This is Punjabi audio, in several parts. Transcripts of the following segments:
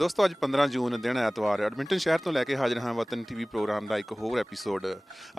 ਦੋਸਤੋ, ਅੱਜ 15 ਜੂਨ ਦਿਨ ਐਤਵਾਰ, ਐਡਮਿੰਟਨ ਸ਼ਹਿਰ ਤੋਂ ਲੈ ਕੇ ਹਾਜ਼ਰ ਹਾਂ ਵਤਨ ਟੀਵੀ ਪ੍ਰੋਗਰਾਮ ਦਾ ਇੱਕ ਹੋਰ ਐਪੀਸੋਡ।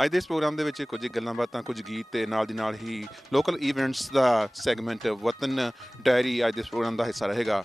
ਅੱਜ ਦੇ ਇਸ ਪ੍ਰੋਗਰਾਮ ਦੇ ਵਿੱਚ ਕੁਝ ਗੱਲਾਂ ਬਾਤਾਂ, ਕੁਝ ਗੀਤ ਤੇ ਨਾਲ ਦੀ ਨਾਲ ਹੀ ਲੋਕਲ ਇਵੈਂਟਸ ਦਾ ਸੈਗਮੈਂਟ ਵਤਨ ਡਾਇਰੀ ਅੱਜ ਦੇ ਇਸ ਪ੍ਰੋਗਰਾਮ ਦਾ ਹਿੱਸਾ ਰਹੇਗਾ।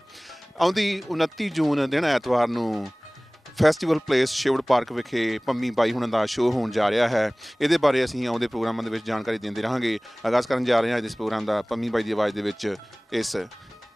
ਆਉਂਦੀ 29 ਜੂਨ ਦਿਨ ਐਤਵਾਰ ਨੂੰ ਫੈਸਟੀਵਲ ਪਲੇਸ ਸ਼ਿਵੜ ਪਾਰਕ ਵਿਖੇ ਪੰਮੀ ਬਾਈ ਹੁਣਾਂ ਦਾ ਸ਼ੋਅ ਹੋਣ ਜਾ ਰਿਹਾ ਹੈ। ਇਹਦੇ ਬਾਰੇ ਅਸੀਂ ਆਉਂਦੇ ਪ੍ਰੋਗਰਾਮਾਂ ਦੇ ਵਿੱਚ ਜਾਣਕਾਰੀ ਦਿੰਦੇ ਰਹਾਂਗੇ। ਆਗਾਜ਼ ਕਰਨ ਜਾ ਰਹੇ ਹਾਂ ਅੱਜ ਦੇ ਇਸ ਪ੍ਰੋਗਰਾਮ ਦਾ ਪੰਮੀ ਬਾਈ ਦੀ ਆਵਾਜ਼ ਦੇ ਵਿੱਚ ਇਸ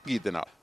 ਗੀਤ ਦੇ ਨਾਲ।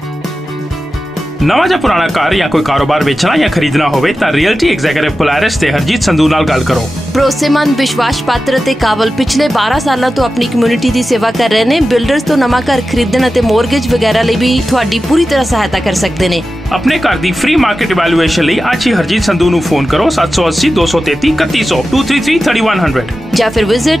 ਨਵਾਂ ਜਾਂ ਪੁਰਾਣਾ ਘਰ ਜਾਂ ਕੋਈ ਕਾਰੋਬਾਰ ਵੇਚਣਾ ਜਾਂ ਖਰੀਦਣਾ ਹੋਵੇ ਤਾਂ ਰੀਅਲਟੀ ਐਗਜ਼ੀਕਿਊਟਿਵ ਪੋਲਾਰਿਸ ਤੇ ਹਰਜੀਤ ਸੰਧੂ ਨਾਲ ਗੱਲ ਕਰੋ। ਭਰੋਸੇਮੰਦ ਵਿਸ਼ਵਾਸ ਪਾਤਰ ਅਤੇ ਕਾਬਲ ਪਿਛਲੇ 12 ਸਾਲਾਂ ਤੋਂ ਆਪਣੀ ਕਮਿਊਨਿਟੀ ਦੀ ਸੇਵਾ ਕਰ ਰਹੇ ਨੇ। ਬਿਲਡਰਸ ਤੋਂ ਨਵਾਂ ਘਰ ਖਰੀਦਣ ਅਤੇ ਮੋਰਗੇਜ ਵਗੈਰਾ ਲਈ ਵੀ ਤੁਹਾਡੀ ਪੂਰੀ ਤਰ੍ਹਾਂ ਸਹਾਇਤਾ ਕਰ ਸਕਦੇ ਨੇ। ਆਪਣੇ ਘਰ ਦੀ ਫ੍ਰੀ ਮਾਰਕੀਟ ਇਵੈਲੂਏਸ਼ਨ ਲਈ ਅੱਜ ਹੀ ਹਰਜੀਤ ਸੰਧੂ ਨੂੰ ਫੋਨ ਕਰੋ 780 233 3100 233 3100 ਜਾਂ ਫਿਰ ਵਿਜ਼ਿਟ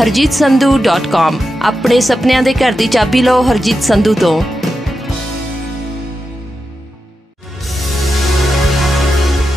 harjeetsandhu.com ਆਪਣੇ ਸੁਪਨਿਆਂ ਦੇ ਘਰ ਦੀ ਚਾਬੀ ਲਓ ਹਰਜੀਤ ਸੰਧੂ ਤੋਂ।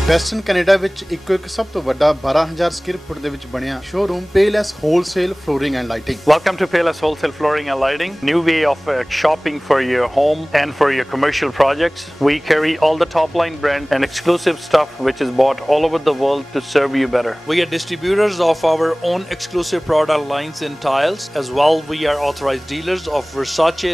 ਵੈਸਟਰਨ ਕੈਨੇਡਾ ਵਿੱਚ ਇੱਕੋ ਇੱਕ ਸਭ ਤੋਂ ਵੱਡਾ 12000 ਸਕੁਅਰ ਫੁੱਟ ਦੇ ਵਿੱਚ ਬਣਿਆ showroom Payless wholesale flooring and lighting Welcome to Payless Wholesale Flooring and Lighting. New way of uh, shopping for your home and for your commercial projects. We carry all the top line brand and exclusive stuff which is bought all over the world to serve you better. We are distributors of our own exclusive product lines in tiles. As well, we are authorized dealers of Versace,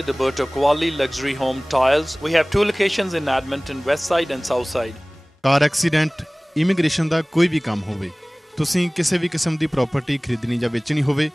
Roberto Cavalli luxury home tiles. We have two locations in Edmonton, West Side and South Side. Car accident, immigration ਦਾ ਕੋਈ ਵੀ ਕੰਮ ਹੋਵੇ, ਤੁਸੀਂ ਕਿਸੇ ਵੀ ਕਿਸਮ ਦੀ ਪ੍ਰਾਪਰਟੀ ਖਰੀਦਣੀ ਜਾਂ ਵੇਚਣੀ ਹੋਵੇ,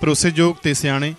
ਭਰੋਸੇਯੋਗ ਤੇ ਸਿਆਣੇ,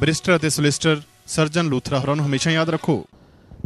ਬਰਿਸਟਰ ਅਤੇ ਸੋਲਿਸਟਰ, ਸਰਜਨ ਲੂਥਰਾ ਹੋਰਾਂ ਨੂੰ ਹਮੇਸ਼ਾ ਯਾਦ ਰੱਖੋ।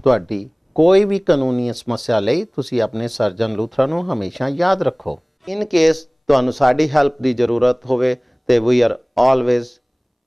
ਤੁਹਾਡੀ ਕੋਈ ਵੀ ਕਾਨੂੰਨੀ ਸਮੱਸਿਆ ਲਈ ਤੁਸੀਂ ਆਪਣੇ ਸਰਜਨ ਲੂਥਰਾ ਨੂੰ ਹਮੇਸ਼ਾ ਯਾਦ ਰੱਖੋ। ਇਨ ਕੇਸ ਤੁਹਾਨੂੰ ਸਾਡੀ ਹੈਲਪ ਦੀ ਜ਼ਰੂਰਤ ਹੋਵੇ ਤੇ we are always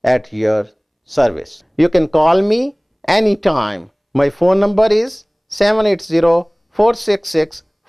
at your service you can call me any time my phone number is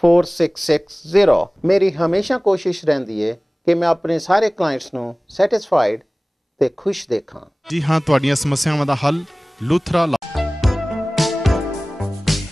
7804664660 ਮੇਰੀ ਹਮੇਸ਼ਾ ਕੋਸ਼ਿਸ਼ ਰਹਿੰਦੀ ਹੈ ਕਿ ਮੈਂ ਆਪਣੇ ਸਾਰੇ ਕਲਾਇੰਟਸ ਨੂੰ ਸੈਟੀਸਫਾਈਡ ਤੇ ਖੁਸ਼ ਦੇਖਾਂ। ਜੀ ਹਾਂ ਤੁਹਾਡੀਆਂ ਸਮੱਸਿਆਵਾਂ ਦਾ ਹੱਲ ਲੂਥਰਾ ਲਾ-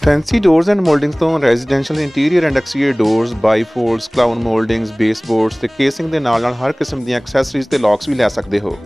ਫੈਂਸੀ ਡੋਰਸ ਐਂਡ ਮੋਲਡਿੰਗਸ ਤੋਂ residential interior and exterior doors bifolds crown mouldings baseboards ਤੇ ਕੇਸਿੰਗ ਦੇ ਨਾਲ ਨਾਲ ਹਰ ਕਿਸਮ ਦੀਆਂ ਐਕਸੈਸਰੀਜ਼ ਤੇ ਲੌਕਸ ਵੀ ਲੈ ਸਕਦੇ ਹੋ।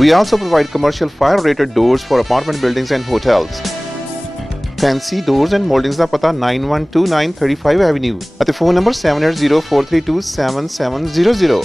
We also provide commercial fire rated doors for apartment buildings and hotels. Fancy doors and mouldings ਦਾ ਪਤਾ 912935 ਐਵਨਿਊ ਅਤੇ phone number 7804327700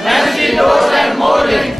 fancy doors and moulding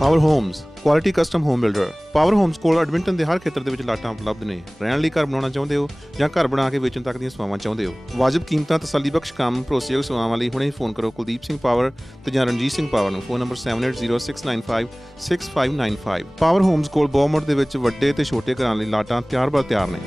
Power Homes quality custom home builder Power Homes ਕੋਲ ਐਡਮਿੰਟਨ ਦੇ ਹਰ ਖੇਤਰ ਦੇ ਵਿੱਚ ਲਾਟਾਂ ਉਪਲਬਧ ਨੇ। ਰਹਿਣ ਲਈ ਘਰ ਬਣਾਉਣਾ ਚਾਹੁੰਦੇ ਹੋ ਜਾਂ ਘਰ ਬਣਾ ਕੇ ਵੇਚਣ ਤੱਕ ਦੀਆਂ ਸੇਵਾਵਾਂ ਚਾਹੁੰਦੇ ਹੋ? ਵਾਜਬ ਕੀਮਤਾਂ ਤਸੱਲੀਬਖਸ਼ ਕੰਮ ਭਰੋਸੇਯੋਗ ਸੇਵਾਵਾਂ ਲਈ ਹੁਣੇ ਹੀ ਫੋਨ ਕਰੋ ਕੁਲਦੀਪ ਸਿੰਘ ਪਾਵਰ ਤੇ ਜਾਂ ਰਣਜੀਤ ਸਿੰਘ ਪਾਵਰ ਨੂੰ। ਫੋਨ ਨੰਬਰ 7806956595 ਪਾਵਰ ਹੋਮਸ ਕੋਲ ਬੋਮਰ ਦੇ ਵਿੱਚ ਵੱਡੇ ਤੇ ਛੋਟੇ ਘਰਾਂ ਲਈ ਲਾਟਾਂ ਤਿਆਰ ਬਰ ਤਿਆਰ ਨੇ।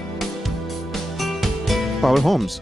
Power Homes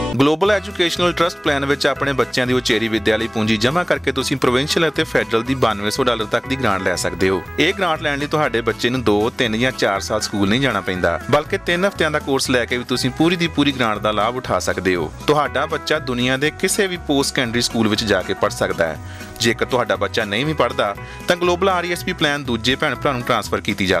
global educational trust plan ਵਿੱਚ ਆਪਣੇ ਬੱਚਿਆਂ ਦੀ ਉਚੇਰੀ ਵਿੱਦਿਆ ਲਈ ਪੂੰਜੀ ਜਮ੍ਹਾਂ ਕਰਕੇ ਤੁਸੀਂ ਪ੍ਰੋਵਿੰਸ਼ੀਅਲ ਅਤੇ ਫੈਡਰਲ ਦੀ 9200 ਡਾਲਰ ਤੱਕ ਦੀ ਗ੍ਰਾਂਟ ਲੈ ਸਕਦੇ ਹੋ। ਇਹ ਗ੍ਰਾਂਟ ਲੈਣ ਲਈ ਤੁਹਾਡੇ ਬੱਚੇ ਨੂੰ 2, 3 ਜਾਂ 4 ਸਾਲ ਸਕੂਲ ਨਹੀਂ ਜਾਣਾ ਪੈਂਦਾ ਬਲਕਿ 3 ਹਫ਼ਤਿਆਂ ਦਾ ਕੋਰਸ ਲੈ ਕੇ ਵੀ ਤੁਸੀਂ ਪੂਰੀ ਦੀ ਪੂਰੀ ਗ੍ਰਾਂਟ ਦਾ ਲਾਭ ਉਠਾ ਸਕਦੇ ਹੋ। ਤੁਹਾਡਾ ਬੱਚਾ ਦੁਨੀਆ ਦੇ ਕਿਸੇ ਵੀ ਪੋਸਟ ਸੈਕੰਡਰੀ ਸਕੂਲ ਵਿੱਚ ਜਾ ਕੇ ਪੜ੍ਹ ਸਕਦਾ ਹੈ। ਜੇਕਰ ਤੁਹਾਡਾ ਬੱਚਾ ਨਹੀਂ ਵੀ ਪੜ੍ਹਦਾ, ਤਾਂ ਗਲੋਬਲ ਆਰਈਐਸਪੀ ਪਲਾਨ ਦੂਜੇ ਭੈਣ ਭਰਾ ਨੂੰ ਟ੍ਰਾਂਸਫਰ ਕੀਤੀ ਜਾ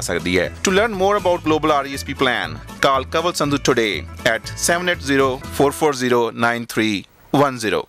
ਸਕਦੀ ਹੈ। To learn more about global RESP plan call Kawal Sandhu today at 7804409310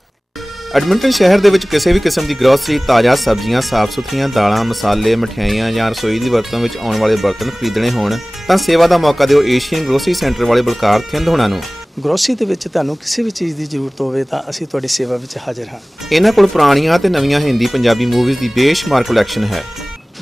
Edmonton ਸ਼ਹਿਰ ਦੇ ਵਿੱਚ ਕਿਸੇ ਵੀ ਕਿਸਮ ਦੀ ਗਰੋਸਰੀ ਤਾਜ਼ਾ ਸਬਜ਼ੀਆਂ ਸਾਫ਼ ਸੁਥਰੀਆਂ ਦਾਲਾਂ, ਮਸਾਲੇ, ਮਠਿਆਈਆਂ ਜਾਂ ਰਸੋਈ ਦੀ ਵਰਤੋਂ ਵਿੱਚ ਆਉਣ ਵਾਲੇ ਬਰਤਨ ਖਰੀਦਣੇ ਹੋਣ, ਤਾਂ ਸੇਵਾ ਦਾ ਮੌਕਾ ਦਿਓ ਏਸ਼ੀਅਨ ਗਰੋਸਰੀ ਸੈਂਟਰ ਵਾਲੇ ਬਲਕਾਰ ਥਿੰਦ ਹੋਣਾ ਨੂੰ। ਗਰੋਸਰੀ ਦੇ ਵਿੱਚ ਤੁਹਾਨੂੰ ਕਿਸੇ ਵੀ ਚੀਜ਼ ਦੀ ਜ਼ਰੂਰਤ ਹੋਵੇ ਤਾਂ ਅਸੀਂ ਤੁਹਾਡੀ ਸੇਵਾ ਵਿੱਚ ਹਾਜ਼ਰ ਹਾਂ। ਇਹਨਾਂ ਕੋਲ ਪੁਰਾਣੀਆਂ ਤੇ ਨਵੀਆਂ ਹਿੰਦੀ ਪੰਜਾਬੀ ਮੂਵੀਜ਼ ਦੀ ਬੇਸ਼ੁਮਾਰ ਕਲੈਕਸ਼ਨ ਹੈ।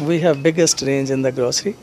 We have biggest range in the grocery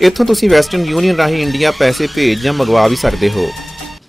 ਇੱਥੋਂ ਤੁਸੀਂ ਵੈਸਟਰਨ ਯੂਨੀਅਨ ਰਾਹੀਂ ਇੰਡੀਆ ਪੈਸੇ ਭੇਜ ਜਾਂ ਮੰਗਵਾ ਵੀ ਸਕਦੇ ਹੋ।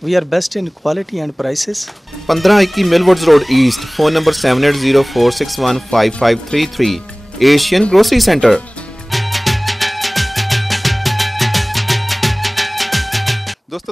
We are best in quality and prices 1521 Millwoods road east phone number 7804615533 Asian grocery centre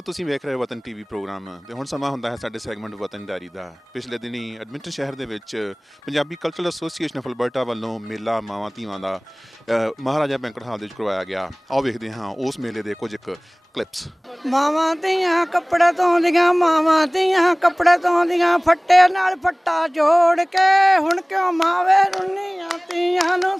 ਦੋਸਤੋ ਤੁਸੀਂ ਵੇਖ ਰਹੇ ਹੋ ਵਤਨ ਟੀਵੀ ਪ੍ਰੋਗਰਾਮ। ਤੇ ਹੁਣ ਸਮਾਂ ਹੁੰਦਾ ਹੈ ਸਾਡੇ ਸੈਗਮੈਂਟ ਵਤਨ ਡਾਇਰੀ ਦਾ। ਪਿਛਲੇ ਦਿਨੀ ਐਡਮਿੰਟਨ ਸ਼ਹਿਰ ਦੇ ਵਿੱਚ Punjabi cultural association of Alberta ਵੱਲੋਂ ਮੇਲਾ ਮਾਵਾਂ ਧੀਵਾਂ ਦਾ ਅ, ਮਹਾਰਾਜਾ ਬੈਂਕਟ ਹਾਲ ਦੇ ਵਿੱਚ ਕਰਵਾਇਆ ਗਿਆ। ਆਓ ਵੇਖਦੇ ਹਾਂ ਉਸ ਮੇਲੇ ਦੇ ਕੁਝ ਇੱਕ ਕਲਿੱਪਸ ਮਾਵਾਂ ਧੀਆਂ ਕੱਪੜੇ ਧੋਂਦੀਆਂ ਮਾਵਾਂ ਧੀਆਂ ਕੱਪੜੇ ਧੋਂਦੀਆਂ ਫੱਟੇ ਨਾਲ ਫੱਟਾ ਜੋੜ ਕੇ ਹੁਣ ਕਿਉਂ ਮਾਵੇ ਰੁੰਨੀਆਂ ਧੀਆਂ ਨੂੰ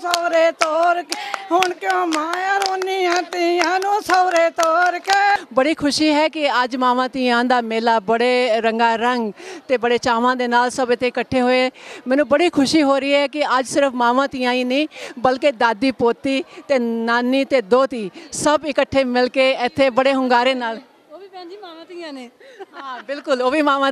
ਸੌਰੇ ਤੋਰ ਕੇ? ਹੁਣ ਕਿਉਂ ਮਾਇਆ ਰੋਨੀਆਂ ਧੀਆਂ ਨੂੰ ਸੌਰੇ ਤੋਰ ਕੇ? ਬੜੀ ਖੁਸ਼ੀ ਹੈ ਕਿ ਅੱਜ ਮਾਵਾਂ ਧੀਆਂ ਦਾ ਮੇਲਾ ਬੜੇ ਰੰਗਾ ਰੰਗ ਤੇ ਬੜੇ ਚਾਵਾਂ ਦੇ ਨਾਲ ਸਭ ਇੱਥੇ ਇਕੱਠੇ ਹੋਏ। ਮੈਨੂੰ ਬੜੀ ਖੁਸ਼ੀ ਹੋ ਰਹੀ ਹੈ ਕਿ ਅੱਜ ਸਿਰਫ ਮਾਵਾਂ ਧੀਆਂ ਹੀ ਨਹੀਂ ਬਲਕਿ ਦਾਦੀ ਪੋਤੀ ਤੇ ਨਾਨੀ ਤੇ ਦੋਤੀ ਸਭ ਇਕੱਠੇ ਮਿਲ ਕੇ ਇੱਥੇ ਬੜੇ ਹੁੰਗਾਰੇ ਨਾਲ। ਉਹ ਵੀ ਭੈਣ ਜੀ ਮਾਵਾਂ ਧੀਆਂ ਨੇ। ਹਾਂ ਬਿਲਕੁਲ ਉਹ ਵੀ ਮਾਵਾਂ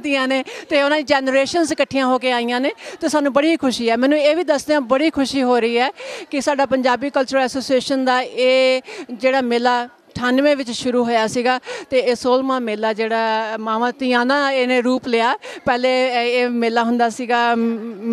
ਧੀਆਂ ਨੇ ਤੇ ਉਹਨਾਂ ਦੀ ਜਨਰੇਸ਼ਨਸ ਇਕੱਠੀਆਂ ਹੋ ਕੇ ਆਈਆਂ ਨੇ ਤੇ ਸਾਨੂੰ ਬੜੀ ਖੁਸ਼ੀ ਹੈ। ਮੈਨੂੰ ਇਹ ਵੀ ਦੱਸਦਿਆਂ ਬੜੀ ਖੁਸ਼ੀ ਹੋ ਰਹੀ ਹੈ ਕਿ ਸਾਡਾ ਪੰਜਾਬੀ ਕਲਚਰਲ ਐਸੋਸੀਏਸ਼ਨ ਦਾ ਇਹ ਜਿਹੜਾ ਮੇਲਾ 98 ਵਿੱਚ ਸ਼ੁਰੂ ਹੋਇਆ ਸੀਗਾ ਤੇ ਇਹ 16ਵਾਂ ਮੇਲਾ ਜਿਹੜਾ ਮਾਵਾਂ ਧੀਆਂ ਦਾ ਇਹਨੇ ਰੂਪ ਲਿਆ। ਪਹਿਲੇ ਇਹ ਮੇਲਾ ਹੁੰਦਾ ਸੀਗਾ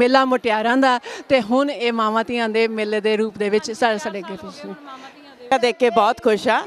ਮੇਲਾ ਮੁਟਿਆਰਾਂ ਦਾ ਤੇ ਹੁਣ ਇਹ ਮਾਵਾਂ ਧੀਆਂ ਦੇ ਮੇਲੇ ਦੇ ਰੂਪ ਦੇ ਵਿੱਚ ਸਾਡੇ ਸਾਡੇ ਅੱਗੇ ਪਿੱਛੇ। ਦੇਖ ਕੇ ਬਹੁਤ ਖੁਸ਼ ਆ,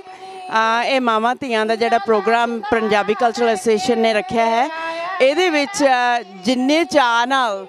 ਇਹ ਮਾਵਾਂ ਧੀਆਂ ਦਾ ਜਿਹੜਾ ਪ੍ਰੋਗਰਾਮ ਪੰਜਾਬੀ ਕਲਚਰਲ ਐਸੋਸੀਏਸ਼ਨ ਨੇ ਰੱਖਿਆ ਹੈ। ਇਹਦੇ ਵਿੱਚ ਜਿੰਨੇ ਚਾਅ ਨਾਲ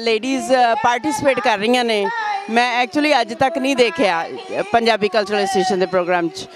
ਲੇਡੀਜ਼ ਪਾਰਟਿਸਿਪੇਟ ਕਰ ਰਹੀਆਂ ਨੇ, ਮੈਂ ਐਕਚੁਅਲੀ ਅੱਜ ਤੱਕ ਨਹੀਂ ਦੇਖਿਆ ਪੰਜਾਬੀ ਕਲਚਰਲ ਐਸੋਸੀਏਸ਼ਨ ਦੇ ਪ੍ਰੋਗਰਾਮ 'ਚ।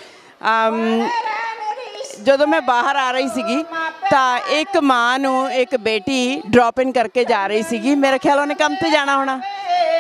ਜਦੋਂ ਮੈਂ ਬਾਹਰ ਆ ਰਹੀ ਸੀਗੀ, ਤਾਂ ਇੱਕ ਮਾਂ ਨੂੰ ਇੱਕ ਬੇਟੀ ਡ੍ਰੌਪ ਇਨ ਕਰਕੇ ਜਾ ਰਹੀ ਸੀਗੀ। ਮੇਰੇ ਖਿਆਲ ਉਹਨੇ ਕੰਮ ਤੇ ਜਾਣਾ ਹੋਣਾ।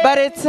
ਪਰ it's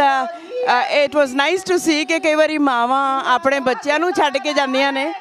it was nice to see ਕਿ ਕਈ ਵਾਰੀ ਮਾਵਾਂ ਆਪਣੇ ਬੱਚਿਆਂ ਨੂੰ ਛੱਡ ਕੇ ਜਾਂਦੀਆਂ ਨੇ।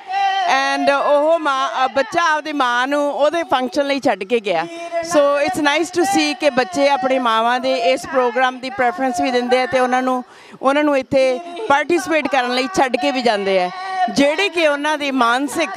ਐਂਡ ਉਹ ਮਾਂ ਬੱਚਾ ਆਪਦੀ ਮਾਂ ਨੂੰ ਉਹਦੇ ਫੰਕਸ਼ਨ ਲਈ ਛੱਡ ਕੇ ਗਿਆ। So it's nice to see ਕਿ ਬੱਚੇ ਆਪਣੇ ਮਾਵਾਂ ਦੇ ਇਸ ਪ੍ਰੋਗਰਾਮ ਦੀ ਪ੍ਰੈਫਰੈਂਸ ਵੀ ਦਿੰਦੇ ਆ ਤੇ ਉਹਨਾਂ ਨੂੰ ਉਹਨਾਂ ਨੂੰ ਇੱਥੇ ਪਾਰਟਿਸਿਪੇਟ ਕਰਨ ਲਈ ਛੱਡ ਕੇ ਵੀ ਜਾਂਦੇ ਆ। ਜਿਹੜੇ ਕਿ ਉਹਨਾਂ ਦੀ ਮਾਨਸਿਕ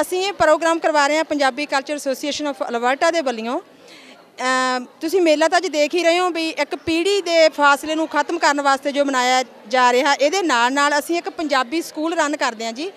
ਅਸੀਂ ਇਹ ਪ੍ਰੋਗਰਾਮ ਕਰਵਾ ਰਹੇ ਹਾਂ Punjabi culture association of Alberta ਦੇ ਵੱਲੋਂ। ਤੁਸੀਂ ਮੇਲਾ ਤਾਂ ਅੱਜ ਦੇਖ ਹੀ ਰਹੇ ਹੋ ਵੀ ਇੱਕ ਪੀੜ੍ਹੀ ਦੇ ਫਾਸਲੇ ਨੂੰ ਖਤਮ ਕਰਨ ਵਾਸਤੇ ਜੋ ਮਨਾਇਆ ਜਾ ਰਿਹਾ, ਇਹਦੇ ਨਾਲ ਨਾਲ ਅਸੀਂ ਇੱਕ ਪੰਜਾਬੀ ਸਕੂਲ ਰਨ ਕਰਦੇ ਹਾਂ ਜੀ,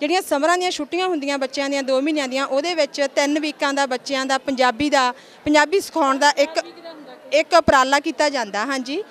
ਜਿਹੜੀਆਂ ਸਮਰਾਂ ਦੀਆਂ ਛੁੱਟੀਆਂ ਹੁੰਦੀਆਂ ਬੱਚਿਆਂ ਦੀਆਂ 2 ਮਹੀਨਿਆਂ ਦੀਆਂ, ਉਹਦੇ ਵਿੱਚ 3 ਵੀਕਾਂ ਦਾ ਬੱਚਿਆਂ ਦਾ, ਪੰਜਾਬੀ ਦਾ, ਪੰਜਾਬੀ ਸਿਖਾਉਣ ਦਾ ਇੱਕ ਇੱਕ ਉਪਰਾਲਾ ਕੀਤਾ ਜਾਂਦਾ, ਹਾਂਜੀ।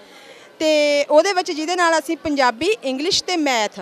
ਤੇ ਉਹਦੇ ਵਿੱਚ ਜਿਹਦੇ ਨਾਲ ਅਸੀਂ ਪੰਜਾਬੀ, ਇੰਗਲਿਸ਼ ਤੇ ਮੈਥ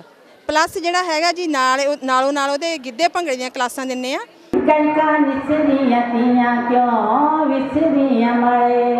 ਪਲੱਸ ਜਿਹੜਾ ਹੈਗਾ ਜੀ, ਨਾਲ ਉਹ- ਨਾਲੋਂ ਨਾਲ ਉਹਦੇ ਗਿੱਧੇ ਭੰਗੜੇ ਦੀਆਂ ਕਲਾਸਾਂ ਦਿੰਨੇ ਆ ਕਣਕਾਂ ਨਿਸਰੀਆਂ ਤੀਆਂ ਕਿਉਂ ਵਿਸਰੀਆਂ ਮਾਏ?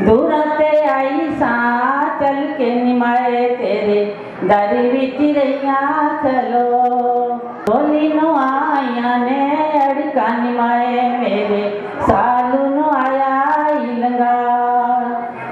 ਦੂਰਾਂ ਤੇ ਆਈ ਸਾਂ ਚੱਲ ਕੇ ਨਿਮਾਏ ਤੇਰੇ। ਦਰ ਵਿੱਚ ਰਹੀਆਂ ਖਲੋ। ਹੋਲੀ ਨੂੰ ਆਈਆਂ ਨੇ ਅੜਕਾ ਨਿਮਾਏ ਮੇਰੇ। ਸਾਲੂ ਨੂੰ ਆਇਆ ਈ ਲੰਗਾ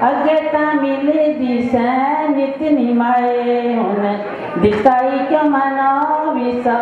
ਅੱਗੇ ਤਾਂ ਮਿਲਦੀ ਸੈ ਨਿਤ ਨਿਮਾਏ ਹੁਣ। ਦਿਖਾਈ ਕਿਉਂ ਮਨੋ ਵਿਸਾ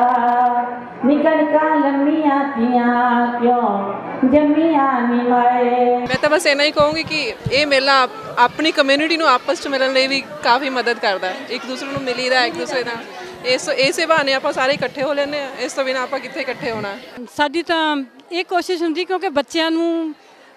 ਨਿਕਲ ਕਾ ਲੰਮੀਆਂ ਤੀਆਂ ਕਿਉਂ? ਜੰਮੀਆਂ ਨਿਮਾਏ ਮੈਂ ਤਾਂ ਬਸ ਇੰਨਾ ਹੀ ਕਹੂੰਗੀ ਕਿ ਇਹ ਮੇਲਾ ਆਪ- ਆਪਣੀ ਕਮਿਊਨਿਟੀ ਨੂੰ ਆਪਸ ਚ ਮਿਲਣ ਲਈ ਵੀ ਕਾਫੀ ਮਦਦ ਕਰਦਾ ਹੈ। ਇੱਕ ਦੂਸਰੇ ਨੂੰ ਮਿਲੀਦਾ ਇੱਕ ਦੂਸਰੇ ਨਾਲ। ਇਸ ਇਸੇ ਬਹਾਨੇ ਆਪਾਂ ਸਾਰੇ ਇਕੱਠੇ ਹੋ ਲੈਂਦੇ ਆ ਇਸ ਤੋਂ ਬਿਨਾਂ ਆਪਾਂ ਕਿੱਥੇ ਇਕੱਠੇ ਹੋਣਾ? ਹੈ ਸਾਡੀ ਤਾਂ ਇਹ ਕੋਸ਼ਿਸ਼ ਹੁੰਦੀ ਕਿਉਂਕਿ ਬੱਚਿਆਂ ਨੂੰ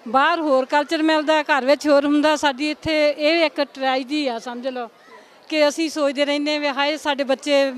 ਬਾਹਰ ਹੋਰ ਕਲਚਰ ਮਿਲਦਾ ਘਰ ਵਿੱਚ ਹੋਰ ਹੁੰਦਾ। ਸਾਡੀ ਇੱਥੇ ਇਹ ਇੱਕ ਟ੍ਰੈਜਡੀ ਆ ਸਮਝ ਲਓ। ਕਿ ਅਸੀਂ ਸੋਚਦੇ ਰਹਿੰਦੇ ਵੀ ਹਾਏ ਸਾਡੇ ਬੱਚੇ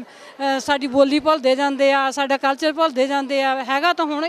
ਸਾਡੀ ਬੋਲੀ ਭੁੱਲਦੇ ਜਾਂਦੇ ਆ, ਸਾਡਾ ਕਲਚਰ ਭੁੱਲਦੇ ਜਾਂਦੇ ਆ। ਹੈਗਾ ਤਾਂ ਹੁਣ,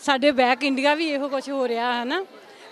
ਸਾਡੇ ਬੈਕ ਇੰਡੀਆ ਵੀ ਇਹੋ ਕੁਝ ਹੋ ਰਿਹਾ ਹੈ ਨਾ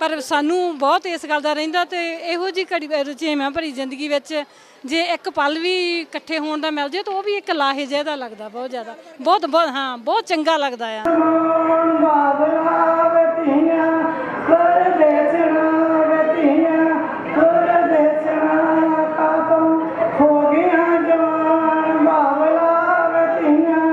ਪਰ ਸਾਨੂੰ ਬਹੁਤ ਇਸ ਗੱਲ ਦਾ ਰਹਿੰਦਾ ਤੇ ਇਹੋ ਜੀ ਘੜੀ ਰੁਝੇਵਾਂ ਭਰੀ ਜ਼ਿੰਦਗੀ ਵਿੱਚ ਜੇ ਇੱਕ ਪਲ ਵੀ ਇਕੱਠੇ ਹੋਣ ਦਾ ਮਿਲ ਜੇ ਤਾਂ ਉਹ ਵੀ ਇੱਕ ਲਾਹੇ ਜਿਹਾ ਦਾ ਲੱਗਦਾ ਬਹੁਤ ਜ਼ਿਆਦਾ। ਬਹੁਤ ਬਹੁਤ, ਹਾਂ, ਬਹੁਤ ਚੰਗਾ ਲੱਗਦਾ ਆ।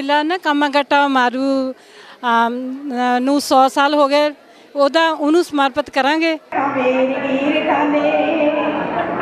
ਮੇਲਾ ਨਾ ਕਾਮਾਗਾਟਾ ਮਾਰੂ ਨੂੰ 100 ਸਾਲ ਹੋ ਗਏ ਉਹਦਾ ਉਹਨੂੰ ਸਮਰਪਿਤ ਕਰਾਂਗੇ। ਮੇਰੀ ਗੀਰ ਖਾਨੇ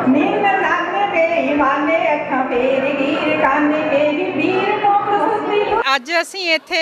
ਨੀਂਦ ਨਾਨੇ ਬੇਈਮਾਨੇ ਅੱਖਾਂ ਫੇਰ ਗੀਰ ਖਾਨੇ ਮੇਰੀ ਵੀਰ ਨੂੰ ਖੁਸ਼ੀ ਅੱਜ ਅਸੀਂ ਇੱਥੇ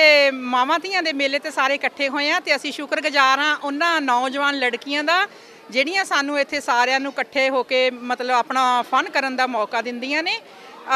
ਮਾਵਾਂ ਧੀਆਂ ਦੇ ਮੇਲੇ ਤੇ ਸਾਰੇ ਇਕੱਠੇ ਹੋਏ ਆ ਤੇ ਅਸੀਂ ਸ਼ੁਕਰਗੁਜ਼ਾਰ ਹਾਂ ਉਹਨਾਂ ਨੌਜਵਾਨ ਲੜਕੀਆਂ ਦਾ ਜਿਹੜੀਆਂ ਸਾਨੂੰ ਇੱਥੇ ਸਾਰਿਆਂ ਨੂੰ ਇਕੱਠੇ ਹੋ ਕੇ ਮਤਲਬ ਆਪਣਾ ਫਨ ਕਰਨ ਦਾ ਮੌਕਾ ਦਿੰਦੀਆਂ ਨੇ।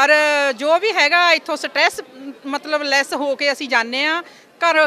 ਔਰ ਜੋ ਵੀ ਹੈਗਾ ਇੱਥੋਂ ਸਟ੍ਰੈਸ ਮਤਲਬ ਲੈਸ ਹੋ ਕੇ ਅਸੀਂ ਜਾਂਦੇ ਆ ਘਰ,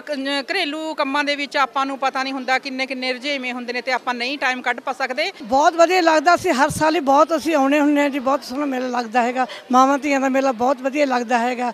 ਘਰੇਲੂ ਕੰਮਾਂ ਦੇ ਵਿੱਚ ਆਪਾਂ ਨੂੰ ਪਤਾ ਨਹੀਂ ਹੁੰਦਾ ਕਿੰਨੇ ਕਿੰਨੇ ਰੁਝੇਵੇਂ ਹੁੰਦੇ ਨੇ ਤੇ ਆਪਾਂ ਨਹੀਂ ਟਾਈਮ ਕੱਢ ਪਾ ਸਕਦੇ। ਬਹੁਤ ਵਧੀਆ ਲੱਗਦਾ ਸੀ, ਹਰ ਸਾਲ ਹੀ ਬਹੁਤ ਅਸੀਂ ਆਉਣੇ ਹੁੰਨੇ ਆ ਜੀ, ਬਹੁਤ ਸੋਹਣਾ ਮੇਲਾ ਲੱਗਦਾ ਹੈਗਾ। ਮਾਵਾਂ ਧੀਆਂ ਦਾ ਮੇਲਾ ਬਹੁਤ ਵਧੀਆ ਲੱਗਦਾ ਹੈਗਾ।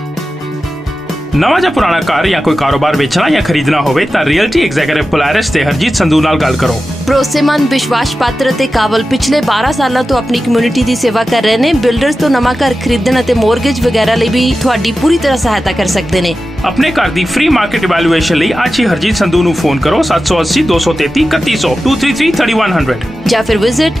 ਨਵਾਂ ਜਾਂ ਪੁਰਾਣਾ ਘਰ ਜਾਂ ਕੋਈ ਕਾਰੋਬਾਰ ਵੇਚਣਾ ਜਾਂ ਖਰੀਦਣਾ ਹੋਵੇ ਤਾਂ ਰੀਅਲਟੀ ਐਗਜ਼ੀਕਿਊਟਿਵ ਪੋਲਾਰਿਸ ਤੇ ਹਰਜੀਤ ਸੰਧੂ ਨਾਲ ਗੱਲ ਕਰੋ। ਭਰੋਸੇਮੰਦ ਵਿਸ਼ਵਾਸ ਪਾਤਰ ਅਤੇ ਕਾਬਲ ਪਿਛਲੇ 12 ਸਾਲਾਂ ਤੋਂ ਆਪਣੀ ਕਮਿਊਨਿਟੀ ਦੀ ਸੇਵਾ ਕਰ ਰਹੇ ਨੇ। ਬਿਲਡਰਸ ਤੋਂ ਨਵਾਂ ਘਰ ਖਰੀਦਣ ਅਤੇ ਮੋਰਗੇਜ ਵਗੈਰਾ ਲਈ ਵੀ ਤੁਹਾਡੀ ਪੂਰੀ ਤਰ੍ਹਾਂ ਸਹਾਇਤਾ ਕਰ ਸਕਦੇ ਨੇ। ਆਪਣੇ ਘਰ ਦੀ ਫ੍ਰੀ ਮਾਰਕੀਟ ਇਵੈਲੂਏਸ਼ਨ ਲਈ ਅੱਜ ਹੀ ਹਰਜੀਤ ਸੰਧੂ ਨੂੰ ਫੋਨ ਕਰੋ 780 233 3100 233 3100 ਜਾਂ ਫਿਰ ਵਿਜ਼ਿਟ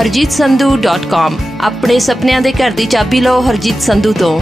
harjeetsandhu.com ਆਪਣੇ ਸੁਪਨਿਆਂ ਦੇ ਘਰ ਦੀ ਚਾਬੀ ਲਓ ਹਰਜੀਤ ਸੰਧੂ ਤੋਂ।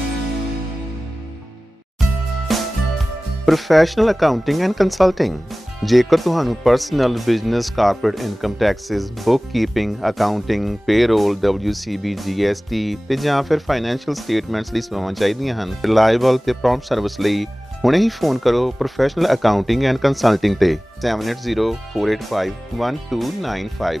ਪ੍ਰੋਫੈਸ਼ਨਲ ਅਕਾਊਂਟਿੰਗ ਐਂਡ ਕੰਸਲਟਿੰਗ ਜੇਕਰ ਤੁਹਾਨੂੰ personal business corporate income taxes bookkeeping accounting payroll WCB GST ਤੇ ਜਾਂ ਫਿਰ ਫਾਈਨੈਂਸ਼ੀਅਲ ਸਟੇਟਮੈਂਟਸ ਲਈ ਸੇਵਾਵਾਂ ਚਾਹੀਦੀਆਂ ਹਨ ਰਿਲਾਇਬਲ ਤੇ ਪ੍ਰੌਮਪਟ ਸਰਵਿਸ ਲਈ ਹੁਣੇ ਹੀ ਫੋਨ ਕਰੋ ਪ੍ਰੋਫੈਸ਼ਨਲ ਅਕਾਊਂਟਿੰਗ ਐਂਡ ਕੰਸਲਟਿੰਗ ਤੇ 7804851295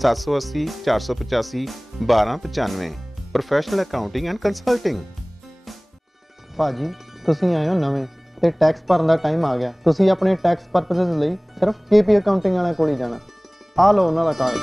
780 485 1295 ਪ੍ਰੋਫੈਸ਼ਨਲ ਅਕਾਊਂਟਿੰਗ ਐਂਡ ਕੰਸਲਟਿੰਗ ਭਾਜੀ ਤੁਸੀਂ ਆਏ ਹੋ ਨਵੇਂ। ਤੇ ਟੈਕਸ ਭਰਨ ਦਾ ਟਾਈਮ ਆ ਗਿਆ ਤੁਸੀਂ ਆਪਣੇ ਟੈਕਸ ਪਰਪਸਸ ਲਈ ਸਿਰਫ ਕੇਪੀ ਅਕਾਊਂਟਿੰਗ ਵਾਲਿਆਂ ਕੋਲ ਹੀ ਜਾਣਾ ਆ ਲਓ ਉਹਨਾਂ ਦਾ card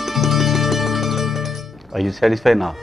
Are you satisfied now?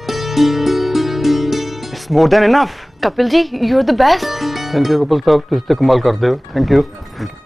It's more than enough. Kapil ji you are the best thank you Kapil ਸਾਹਿਬ ਤੁਸੀਂ ਤੇ ਕਮਾਲ ਕਰਦੇ ਹੋ thank you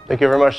Thank you very much.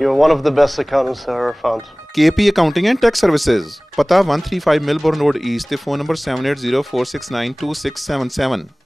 You're one of the best accountants I ever found. KP Accounting and Tax Services ਪਤਾ 135 ਮਿਲਬੌਰਨ ਰੋਡ ਈਸਟ ਤੇ phone number 7804692677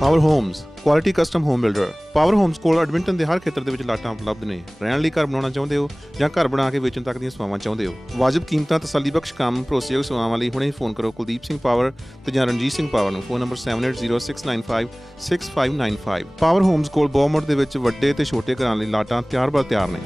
Power Homes quality custom home builder. Power Homes ਕੋਲ ਐਡਮਿੰਟਨ ਦੇ ਹਰ ਖੇਤਰ ਦੇ ਵਿੱਚ ਲਾਟਾਂ ਉਪਲਬਧ ਨੇ। ਰਹਿਣ ਲਈ ਘਰ ਬਣਾਉਣਾ ਚਾਹੁੰਦੇ ਹੋ ਜਾਂ ਘਰ ਬਣਾ ਕੇ ਵੇਚਣ ਤੱਕ ਦੀਆਂ ਸੇਵਾਵਾਂ ਚਾਹੁੰਦੇ ਹੋ? ਵਾਜਬ ਕੀਮਤਾਂ ਤਸੱਲੀਬਖਸ਼ ਕੰਮ ਭਰੋਸੇਯੋਗ ਸੇਵਾਵਾਂ ਲਈ ਹੁਣੇ ਫੋਨ ਕਰੋ ਕੁਲਦੀਪ ਸਿੰਘ ਪਾਵਰ ਤੇ ਜਾਂ ਰਣਜੀਤ ਸਿੰਘ ਪਾਵਰ ਨੂੰ। ਫੋਨ ਨੰਬਰ 7806956595 ਪਾਵਰ ਹੋਮਸ ਕੋਲ ਬੋਮਰ ਦੇ ਵਿੱਚ ਵੱਡੇ ਤੇ ਛੋਟੇ ਘਰਾਂ ਲਈ ਲਾਟਾਂ ਤਿਆਰ ਬਰ ਤਿਆਰ ਨੇ।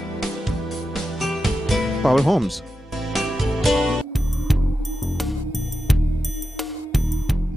Power Homes.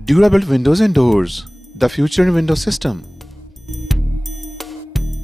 Durable windows and doors, the future in window system.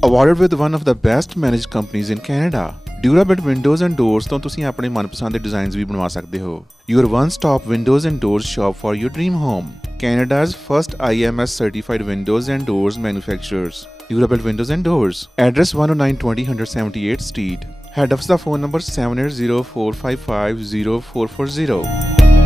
Awarded with one of the best managed companies in Canada. Durable windows and doors ਤੋਂ ਤੁਸੀਂ ਆਪਣੇ ਮਨਪਸੰਦ ਦੇ ਡਿਜ਼ਾਈਨਸ ਵੀ ਬਣਵਾ ਸਕਦੇ ਹੋ। Your one stop windows and doors shop for your dream home. Canada's first IMS certified windows and doors manufacturers. Durable windows and doors. Address 10920 178 Street. Head office the phone number 7804550440.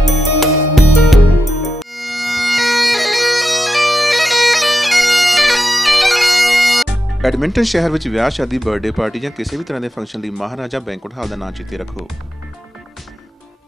Edmonton ਸ਼ਹਿਰ ਵਿੱਚ ਵਿਆਹ, ਸ਼ਾਦੀ, ਬਰਥਡੇ ਪਾਰਟੀ ਜਾਂ ਕਿਸੇ ਵੀ ਤਰ੍ਹਾਂ ਦੇ ਫੰਕਸ਼ਨ ਲਈ ਮਹਾਰਾਜਾ ਬੈਂਕੁਏਟ ਹਾਲ ਦਾ ਨਾਂ ਚੇਤੇ ਰੱਖੋ।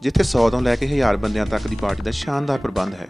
ਜਿੱਥੇ 100 ਤੋਂ ਲੈ ਕੇ 1000 ਬੰਦਿਆਂ ਤੱਕ ਦੀ ਪਾਰਟੀ ਦਾ ਸ਼ਾਨਦਾਰ ਪ੍ਰਬੰਧ ਹੈ।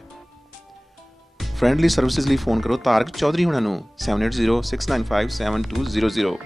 ਫ੍ਰੈਂਡਲੀ ਸਰਵਿਸਿਜ਼ ਲਈ ਫੋਨ ਕਰੋ ਤਾਰਕ ਚੌਧਰੀ ਹੁਣਾਂ ਨੂੰ 7806957200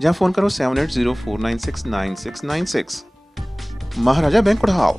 ਜਾਂ ਫੋਨ ਕਰੋ 7804969696 ਮਹਾਰਾਜਾ ਬੈਂਕੁਏਟ ਹਾਲ।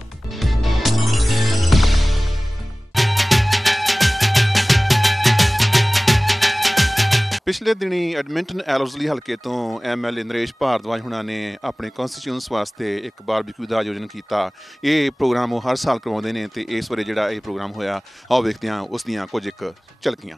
ਪਿਛਲੇ ਦਿਨੀ ਐਡਮਿੰਟਨ ਐਲੋਜ਼ਲੀ ਹਲਕੇ ਤੋਂ ਐਮਐਲਏ ਨਰੇਸ਼ ਭਾਰਦਵਾਜ ਹੁਣਾਂ ਨੇ ਆਪਣੇ ਕਨਸਟੀਟਿਊਂਸ ਵਾਸਤੇ ਇੱਕ ਬਾਰਬੀਕਿਊ ਦਾ ਆਯੋਜਨ ਕੀਤਾ। ਇਹ ਪ੍ਰੋਗਰਾਮ ਉਹ ਹਰ ਸਾਲ ਕਰਵਾਉਂਦੇ ਨੇ ਤੇ ਇਸ ਵਾਰੇ ਜਿਹੜਾ ਇਹ ਪ੍ਰੋਗਰਾਮ ਹੋਇਆ, ਆਓ ਵੇਖਦੇ ਹਾਂ ਉਸ ਦੀਆਂ ਕੁਝ ਇੱਕ ਝਲਕੀਆਂ।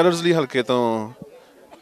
ਐਲੋਜ਼ਲੀ ਹਲਕੇ ਤੋਂ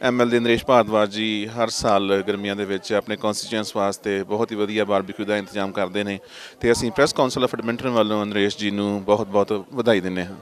ਐਮਐਲਏ ਨਰੇਸ਼ ਭਾਰਦਵਾਜ ਜੀ ਹਰ ਸਾਲ ਗਰਮੀਆਂ ਦੇ ਵਿੱਚ ਆਪਣੇ ਕਨਸਟੀਟਿਊਂਸ ਵਾਸਤੇ ਬਹੁਤ ਹੀ ਵਧੀਆ ਬਾਰਬੀਕਿਊ ਦਾ ਇੰਤਜ਼ਾਮ ਕਰਦੇ ਨੇ ਤੇ ਅਸੀਂ ਪ੍ਰੈਸ ਕਾਉਂਸਲ ਆਫ ਐਡਮਿੰਟਨ ਵੱਲੋਂ ਨਰੇਸ਼ ਜੀ ਨੂੰ ਬਹੁਤ ਬਹੁਤ ਵਧਾਈ ਦਿੰਦੇ ਹਾਂ।